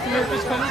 I currently work for Mayor Chris Coleman.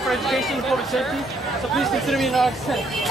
For education and public safety, so please consider me an August 10th. Good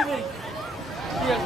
evening. Alright,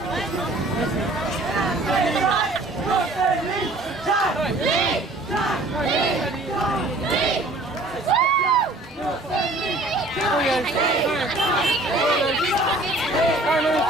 my name is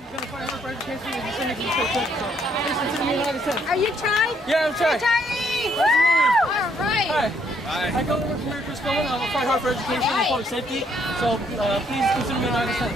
I'm gonna find out for education and just send me to the state center, so please consider me an August 10th. Are you trying? Yeah, I'm Chai. Chai Lee! What's your name? All right. Hi. I go work for Mayor Chris Coleman. I'm a fight hard for education and public safety, so uh, please consider me an August 10th.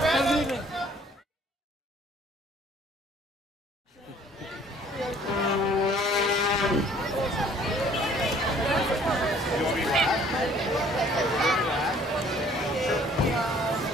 Have a good evening.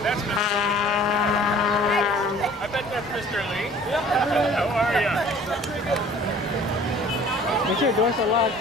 That's Mr. I bet that's Mr. Lee. How are you? Make sure doors are locked.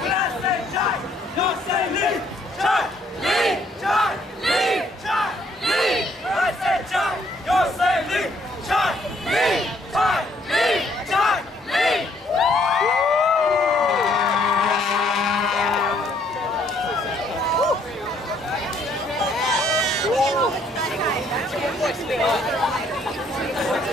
When I say Chai, y'all say Lee.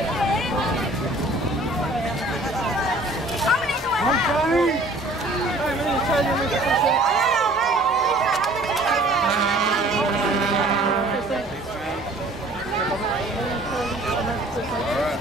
name is Chai Lee. I work for the state senate.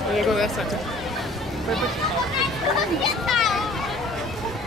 There you go, that's it. Perfect.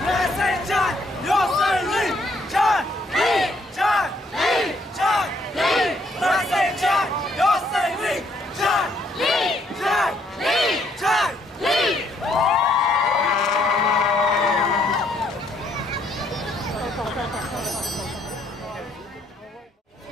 When I say Chai, y'all say Lee. Chai, Lee, Chai, Lee, Chai, Lee. When I say Chai, y'all say Lee. Chai, Lee, Chai, Lee, Chai, Lee.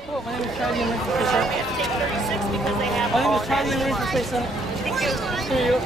Hello, my name is Chai Lee. I'm for the state senate. My name is Chai Lee. I'm for the state senate. Thank you. Here you go.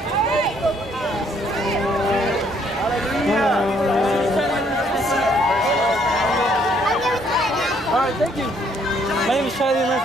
All right, thank you. My name is Chai Lee. I'm for the state senate. Your last name is Lee. Nice, Charlie. Nice to meet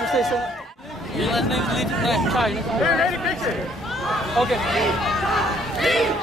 you. Hey, ready picture. Okay.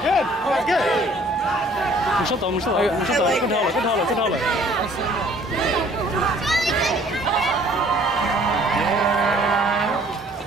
Good. All right, good. 你稍等，我们稍等，我们稍等，跟他了，跟他了，跟他了。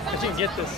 I didn't get this.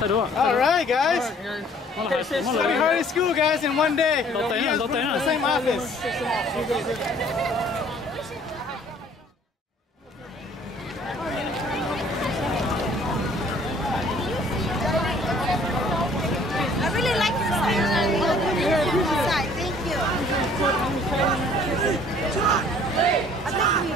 太多了。 All right, guys. 忘了还是忘 Study 了。 hard in school, guys, in one day. 都等一下，都等一 The 下。 same office.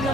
Oh,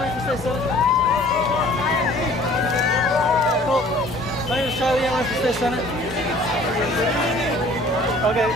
name is Chai Lee. I'm for the state senate. Okay.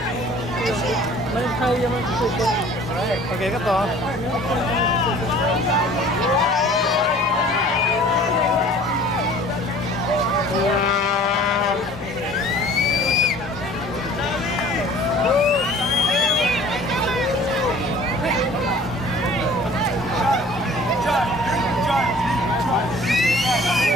My name is Chai Lee. I'm for the state senate. Okay, got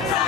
Yes.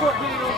I appreciate. Here you go.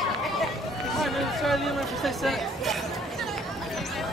Hi, my name is Charlie Lee. I'm running for state senate.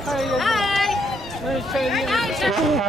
Hi. Um, Hi. My name is Chai Lee I'm running for state senate.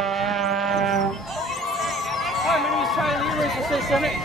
Hi, my name is Charlie Lee. I'm running for state senate.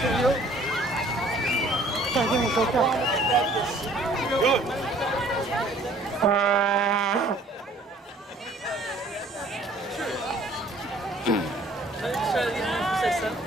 Here you go. Try to give me a cold My name is Charlie Lee. I'm running for state senate.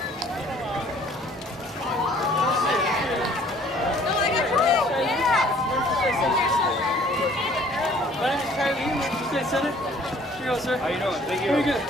My name is Charlie Lee. I'm running for state senate. Here you go, sir. How you doing? Thank Very good.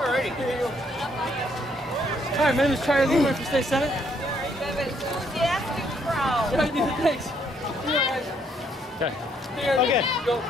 Alrighty. Here you go. Hi, my name is Charlie Lee. I'm running for state senate. Enthusiastic crowd. Yeah, I do. Thanks. Here you go, guys. Okay. Here you Okay. go.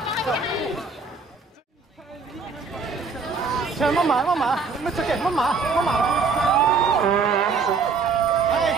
Chào mama, mama. It's okay. Mama, mama. Hey.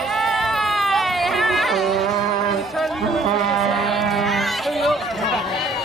Charlie Lee. I'm running for state senate. Here you go.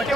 Okay,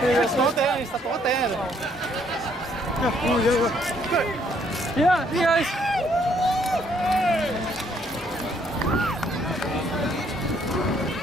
my name is Charlie Lee. I'm running for state senate. Here you go, Estou sir. tendo, está todo tendo. Good. Yeah, you guys.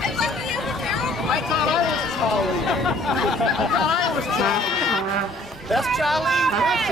I thought I was Charlie. I thought I was Charlie. That's Charlie.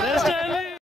That's Charlie.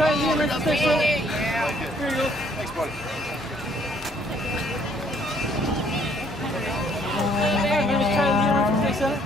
Is Charlie Lee. I'm running for state senate. Here you go. Thanks, buddy. Name is Charlie Lee. I'm running for state senate.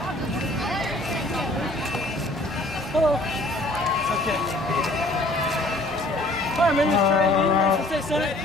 Hello. Okay. Running for state senate.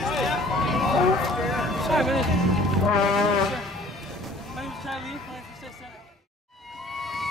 Hi, my name My name is Charlie Lee. I'm running for state senate.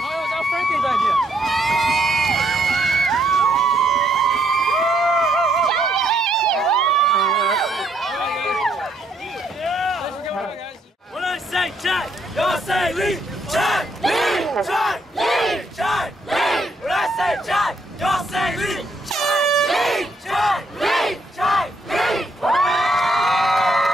No, it was Al Franken's idea.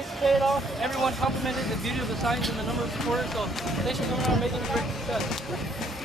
All our signs paid off. Everyone complimented the beauty of the signs and the number of supporters. So thanks for coming out and making a great success.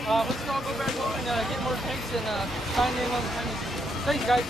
Uh, let's all go back home and uh, get more tanks and uh, sign in on the time. Thanks guys.